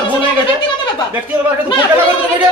আমার ভুল হয়ে গেছে ব্যক্তিগত ব্যাপার। কিন্তু ভুলটা না করতে পারি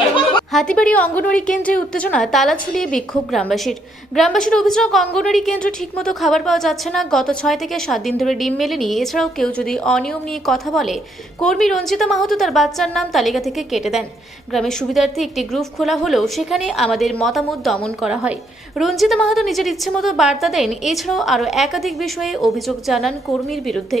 হাতিবাড়ি অঙ্গনওয়াড়ি কেন্দ্রে উত্তেজনা তালা ঝুলিয়ে বিক্ষোভ গ্রামবাসীর। গ্রামবাসীর অভিযোগ, অঙ্গনওয়াড়ি কেন্দ্রে ঠিকমতো খাবার পাওয়া যাচ্ছে না। গত ছয় থেকে সাত দিন ধরে ডিম মেলেনি। এছাড়াও কেউ যদি অনিয়ম নিয়ে কথা বলে, কর্মী রঞ্জিতা মাহাতো তার বাচ্চার নাম তালিকা থেকে কেটে দেন। গ্রামের সুবিধার্থে একটি গ্রুপ খোলা হলেও সেখানে আমাদের মতামত দমন করা হয়। রঞ্জিতা মাহাতো নিজের ইচ্ছেমতো বার্তা দেন। এছাড়াও আরও একাধিক বিষয়ে অভিযোগ জানান কর্মীর বিরুদ্ধে।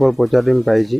পর পচা ডিম পাইছি।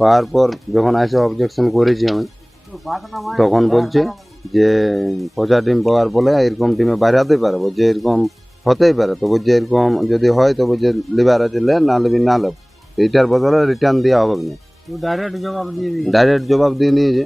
পাওয়ার পর যখন এসে অবজেকশন করেছি আমি তখন বলছে যে পচা ডিম পাওয়ার বলে এরকম ডিমে বাইরে হতে পারে বলছে এরকম হতেই পারে। তো বলছে এরকম যদি হয় তো বলছে লিভার আছে লে না লিবি না লেব এইটার বদলে রিটার্ন দেওয়া হবে না। ডাইরেক্ট জবাব দিয়ে নিয়েছে।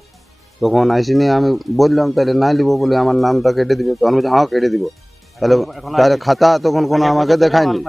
তখন আইসি নিয়ে আমি বললাম তাহলে না নিব বলে আমার নামটা কেটে দিবে। তখন বলছে হ্যাঁ কেটে দিব। তাহলে তাহলে খাতা তখন কোনো আমাকে দেখায়নি।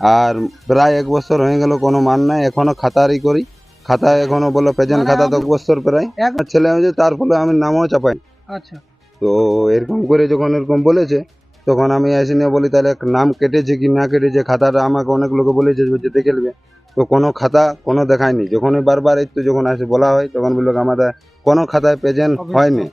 আর প্রায় এক বছর হয়ে গেল কোনো মান নাই এখনও খাতারই করি। খাতা এখনও বলো প্রেজেন্ট খাতা তো এক বছর প্রায়। ছেলে হয়েছে তার ফলে আমি নামও চাপাই। আচ্ছা। তো এরকম করে যখন এরকম বলেছে তখন আমি এসে নিয়ে বলি তাহলে নাম কেটেছে কি না কেটেছে খাতাটা আমাকে অনেক লোকে বলেছে যে দেখে নেবে। তো কোনো খাতা কোনো দেখায়নি। যখনই বারবার এই তো যখন আসে বলা হয় তখন বলল আমাদের কোনো খাতায় প্রেজেন্ট হয়নি।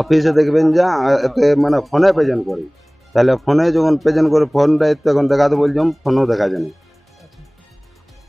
অফিসে দেখবেন যা এতে মানে ফোনে প্রেজেন্ট করি। তাহলে ফোনে যখন প্রেজেন্ট করে ফোনটা একটু এখন দেখাতে বলছিলাম ফোনও দেখা যায় না।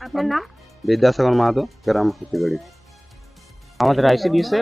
আপনার নাম? বিদ্যাসাগর মাহাতো গ্রাম হাতিবাড়ি আমাদের আইসিডিএসে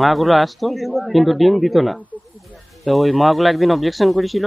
মাগুলো আসতো কিন্তু ডিম দিত না। তো ওই মাগুলো একদিন অবজেকশন করেছিল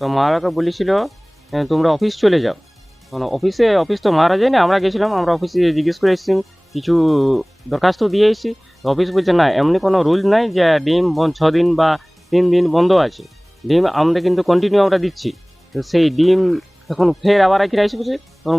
তো মারাকে বলেছিল "এ, তোমরা অফিস চলে যাও। মানে অফিসে অফিস তো মারা যায় না আমরা গেছিলাম আমরা অফিসে জিজ্ঞেস করে এসেছি কিছু দরখাস্ত দিয়ে এসেছি? অফিস বলছে না এমনি কোনো রুল নাই যে ডিম ছ দিন বা তিন দিন বন্ধ আছে। ডিম আমরা কিন্তু কন্টিনিউ আমরা দিচ্ছি। তো সেই ডিম এখন ফের আবার একই আইসি বসে তখন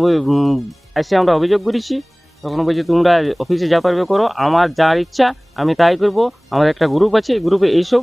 এসে আমরা অভিযোগ করেছি। তখন বলছে, তোমরা অফিসে যা পারবে করো। আমার যার ইচ্ছা, আমি তাই করব। আমার একটা গ্রুপ আছে গ্রুপে এইসব।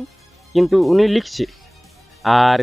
কিন্তু উনি লিখছে। আর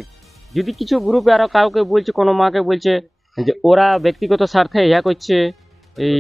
যদি কিছু গ্রুপে আরও কাউকে বলছে, কোনো মাকে বলছে যে, ওরা ব্যক্তিগত স্বার্থে ইহা করছে, এই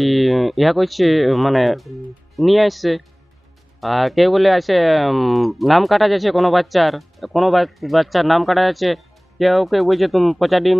ইহা করছে মানে নিয়ে আসছে। আর কেউ বলে আছে নাম কাটা যাচ্ছে কোনো বাচ্চার কোনো বাচ্চার নাম কাটা যাচ্ছে। কেউ কেউ বলছে, তুমি পচা ডিম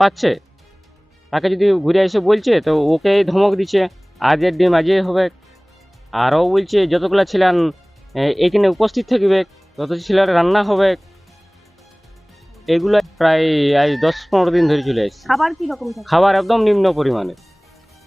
পাচ্ছে? তাকে যদি ঘুরে এসে বলছে তো ওকে ধমক দিচ্ছে। আজের ডিম আজই হবে। আরও বলছে যতগুলো ছিলেন এখানে উপস্থিত থাকবে তত ছেলের রান্না হবে। এগুলো প্রায় আজ দশ পনেরো দিন ধরে চলে আসছে খাবার কি রকম খাবার একদম নিম্ন পরিমাণে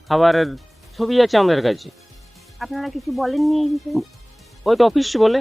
খাবারের ছবি আছে আমাদের কাছে। আপনারা কিছু বলেননি এই বিষয়ে? ওই তো অফিস বলে।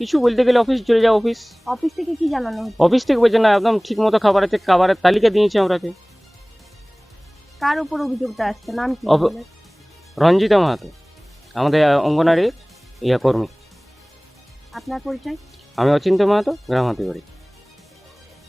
কিছু বলতে গেলে অফিস চলে যাও অফিস। অফিস থেকে কি জানানো অফিস থেকে বলছে না একদম ঠিক মতো খাবার আছে খাবারের তালিকা দিয়েছে আমরাকে কার উপর অভিযোগটা আসছে? নাম কি? অব- বলে? রঞ্জিতা মাহাতো আমাদের অঙ্গনারী ইয়া কর্মী। আপনার পরিচয়? আমি অচিন্ত মাহাতো গ্রাম হাতিবাড়ি।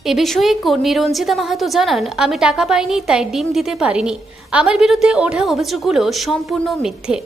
এ বিষয়ে কর্মী রঞ্জিতা মাহাতো জানান আমি টাকা পাইনি তাই ডিম দিতে পারিনি। আমার বিরুদ্ধে ওঠা অভিযোগগুলো সম্পূর্ণ মিথ্যে।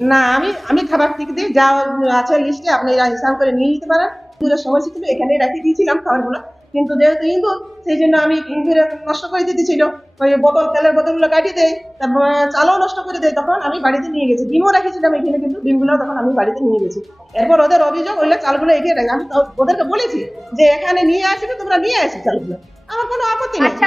না আমি আমি খাবার ঠিক দিই যা আছে লিস্টে আপনি এরা হিসাব করে নিয়ে নিতে পারেন। পুজোর সময় ছিল এখানে রেখে দিয়েছিলাম খাবারগুলো। কিন্তু যেহেতু হিন্দু সেই জন্য আমি ইন্দুরে নষ্ট করে দিতে ছিল। ওই বোতল, তেলের বোতলগুলো কাটিয়ে দেয় তারপর চালও নষ্ট করে দেয় তখন আমি বাড়িতে নিয়ে গেছি। ডিমও রেখেছিলাম এখানে, কিন্তু ডিমগুলো তখন আমি বাড়িতে নিয়ে গেছি। এরপর ওদের অভিযোগ, ওইগুলো চালগুলো এগিয়ে রাখে। আমি ওদেরকে বলেছি যে, এখানে নিয়ে আসবে, তোমরা নিয়ে আসি চালগুলো। আমার কোনো আপত্তি নেই। আচ্ছা,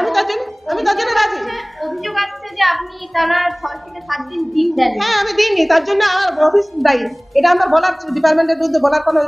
আমি তার জন্য আমি তার জন্য রাজি। অভিযোগ আসছে যে আপনি টানা ছয় থেকে সাত দিন ডিম দেন হ্যাঁ আমি দিইনি। তার জন্য আমার অফিস দায়ী। এটা আমার বলার ডিপার্টমেন্টের বিরুদ্ধে বলার কোনো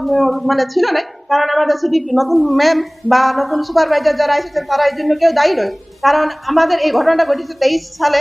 মানে ছিল না। কারণ আমাদের সিটি নতুন ম্যাম বা নতুন সুপারভাইজার যারা এসেছেন তারা এই জন্য কেউ দায়ী নয়। কারণ আমাদের এই ঘটনাটা ঘটেছে তেইশ সালে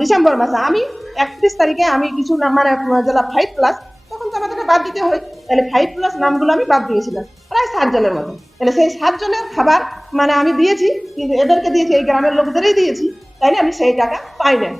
ডিসেম্বর মাসে। আমি একত্রিশ তারিখে আমি কিছু মানে যেটা ফাইভ প্লাস তখন তো আমাদেরকে বাদ দিতে হয় তাহলে ফাইভ প্লাস নামগুলো আমি বাদ দিয়েছিলাম। প্রায় সাতজনের মতো। তাহলে সেই সাতজনের খাবার মানে আমি দিয়েছি, কিন্তু এদেরকে দিয়েছি, এই গ্রামের লোকদেরই দিয়েছি। তাই না আমি সেই টাকা পাই না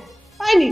পাইনি।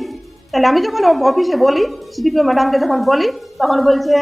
তাহলে আমি যখন অফিসে বলি সিডিপিও ম্যাডামকে যখন বলি, তখন বলছে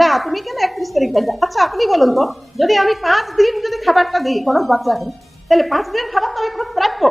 না, তুমি কেন একত্রিশ তারিখ থাকবে আচ্ছা আপনি বলুন তো, যদি আমি পাঁচ দিন যদি খাবারটা দিই, কোনো বাচ্চাকে, তাহলে পাঁচ দিন খাবার তো আমি প্রাপ্য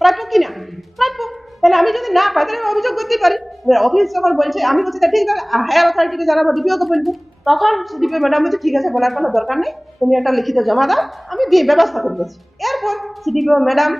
প্রাপ্য কিনা প্রাপ্য তাহলে আমি যদি না পাই তাহলে আমি অভিযোগ করতে পারি। অফিস যখন বলছে আমি বলছি ঠিক আছে হায়ার অথরিটিকে জানাব ডিপিওকে বলব তখন সিডিপিও ম্যাডাম বলছে ঠিক আছে বলার কোনো দরকার নেই তুমি একটা লিখিত জমা দাও আমি দিয়ে ব্যবস্থা করতেছি এরপর সিডিপিও ম্যাডাম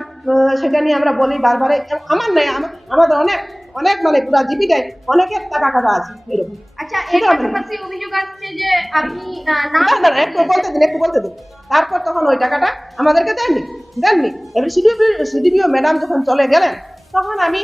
সেটা নিয়ে আমরা বলি বারবারে আমার নাই আমাদের অনেক অনেক মানে পুরা জিপিটায় অনেকের টাকা টাকা আছে এরকম। আচ্ছা এর পাশাপাশি অভিযোগ আসছে যে আপনি না, না, একটু বলতে দিন একটু বলতে দিন। তারপর তখন ওই টাকাটা আমাদেরকে দেননি দেননি। এবার সিডিপি সিডিপিও ম্যাডাম যখন চলে গেলেন তখন আমি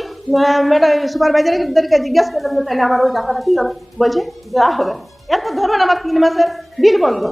ম্যাডাম সুপারভাইজারদেরকে জিজ্ঞেস করলাম যে, তাহলে আমার ওই টাকাটা কি হবে? বলছে দেওয়া হবে। এরপর ধরুন আমার তিন মাসের বিল বন্ধ।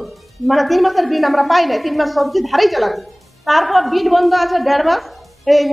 মানে তিন মাসের বিল আমরা পাই না তিন মাস সবজি ধারেই চালাচ্ছি। তারপর বিল বন্ধ আছে দেড় মাস। এই,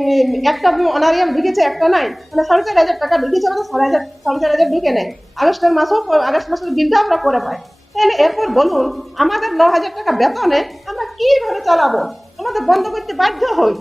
একটা অনারিয়াম ঢুকেছে, একটা নাই। মানে সাড়ে চার হাজার টাকা ঢুকেছে মানে সাড়ে হাজার, সাড়ে চার হাজার ঢুকে নেয়। আগস্টের মাসেও, আগস্ট মাসের বিলটা আমরা করে পাই। তাহলে এরপর বলুন, আমাদের ন হাজার টাকা বেতনে আমরা কীভাবে চালাবো? আমাদের বন্ধ করতে বাধ্য হই।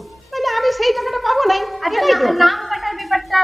আমি সেই টাকাটা পাবো নাই আচ্ছা। নাম কাটার ব্যাপারটা।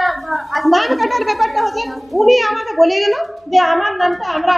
নাম কাটার ব্যাপারটা হচ্ছে, উনি আমাকে বলে গেল যে আমার নামটা আমরা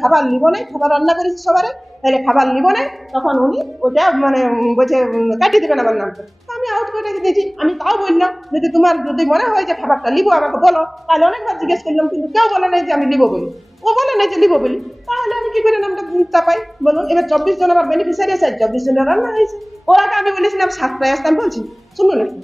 খাবার নিব না, খাবার রান্না করেছি সবারে তাহলে খাবার নিব না, তখন উনি ওটা মানে বলছে কাটিয়ে দেবেন আমার নামটা। আমি আউট করে দিয়েছি, আমি তাও বললাম যদি তোমার যদি মনে হয় যে খাবারটা নিবো, আমাকে বলো, তাহলে অনেকবার জিজ্ঞেস করলাম, কিন্তু কেউ বলে নাই যে আমি নিবো বলি। ও বলে নাই যে নিবো বলি। তাহলে আমি কি করে নামটা চাপাই? বলুন, এবার চব্বিশ জন আমার বেনিফিশিয়ারি আছে চব্বিশ জনের রান্না হয়েছে। ওর আগে আমি বলেছিলাম, সাতটায় আসতে আমি বলছি। শুনুন একটু।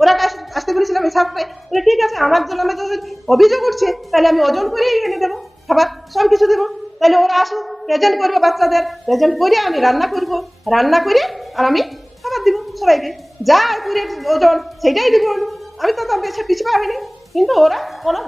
ওরা আসতে বলেছিলাম এই সাতটায় বলে, ঠিক আছে, আমার জন্য আমি যদি অভিযোগ উঠছে তাহলে আমি ওজন করেই এনে দেবো, খাবার, সব কিছু দেবো। তাহলে ওরা আসুক প্রেজেন্ট করব বাচ্চাদের প্রেজেন্ট করে আমি রান্না করব, রান্না করে আর আমি খাবার দিব সবাইকে। যা করে ওজন, সেটাই দিব। আমি। তো বেশি পিছু পাবিনি কিন্তু ওরা কোনো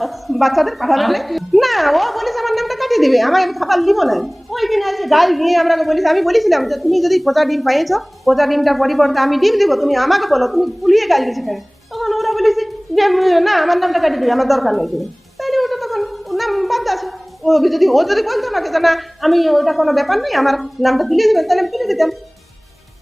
বাচ্চাদের পাঠাবে না না, ও বলেছে আমার নামটা কাটিয়ে দিবে আমার আমি খাবার দিব না। ওই দিন আছে গাল নিয়ে আমরা বলেছি আমি বলেছিলাম যে তুমি যদি পচা ডিম পাইয়েছো, পচা ডিমটা পরিবর্তে আমি ডিম দিব, তুমি আমাকে বলো, তুমি ফুলিয়ে গাল দিয়েছ কেন তখন ওরা বলেছে যে, না, আমার নামটা কাটিয়ে দিবে, আমার দরকার নেই তুমি। তাইলে ওটা তখন নাম বাদ আছে ও যদি ও যদি বলতো আমাকে যে, না, আমি ওটা কোনো ব্যাপার নেই আমার নামটা তুলে দেবেন তাহলে আমি তুলে দিতাম।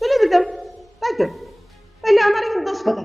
তুলে দিতাম। তাই তো? তাইলে আমার এখানে দোষ কথা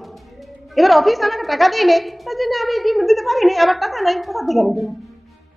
এবার অফিস আমাকে টাকা দেয় নেই তার জন্য আমি দিতে পারিনি, আমার টাকা নাই, কোথা থেকে আমি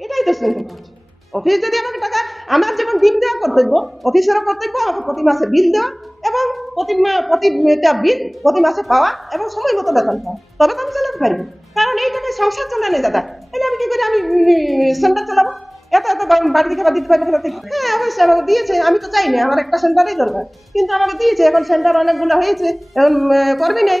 এটাই তো শুনতে পাচ্ছি অফিস যদি আমাকে টাকা, আমার যেমন ডিম দেওয়া কর্তব্য অফিসেরও কর্তব্য আমাকে প্রতি মাসে বিল দেওয়া এবং প্রতি মা- প্রতি এটা বিল প্রতি মাসে পাওয়া এবং সময় মতো বেতন পাওয়া। তবে তো আমি চালাতে পারব কারণ এই টাকায় সংসার চলে নেই দাদা। তাহলে আমি কি করে আমি সেন্টার চালাবো? এত এত বাড়ি থেকে দিতে পারবে থেকে? হ্যাঁ অবশ্যই আমাকে দিয়েছে। আমি তো চাই না, আমার একটা সেন্টারই দরকার। কিন্তু আমাকে দিয়েছে, এখন সেন্টার অনেকগুলো হয়েছে, এখন কর্মী নেই।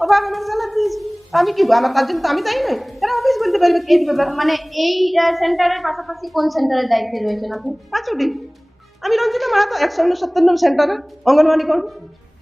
অভাব আমাকে চালাতে দিয়েছে আমি কি আমার তার জন্য তো আমি তাই নই। কেন অফিস বলতে পারবে কি ব্যাপার মানে এই সেন্টারের পাশাপাশি কোন সেন্টারের দায়িত্বে রয়েছেন আপনি? পাঁচটি। আমি রঞ্জিতা মাহাতো একশো উনসত্তর নং সেন্টারে অঙ্গনওয়াড়ি করব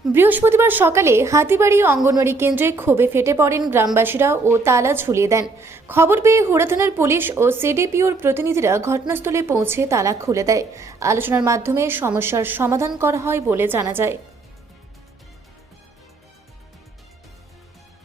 বৃহস্পতিবার সকালে হাতিবাড়ি অঙ্গনওয়াড়ি কেন্দ্রে ক্ষোভে ফেটে পড়েন গ্রামবাসীরা ও তালা ঝুলিয়ে দেন। খবর পেয়ে হুড়া থানার পুলিশ ও সিডিপিওর প্রতিনিধিরা ঘটনাস্থলে পৌঁছে তালা খুলে দেয়। আলোচনার মাধ্যমে সমস্যার সমাধান করা হয় বলে জানা যায়।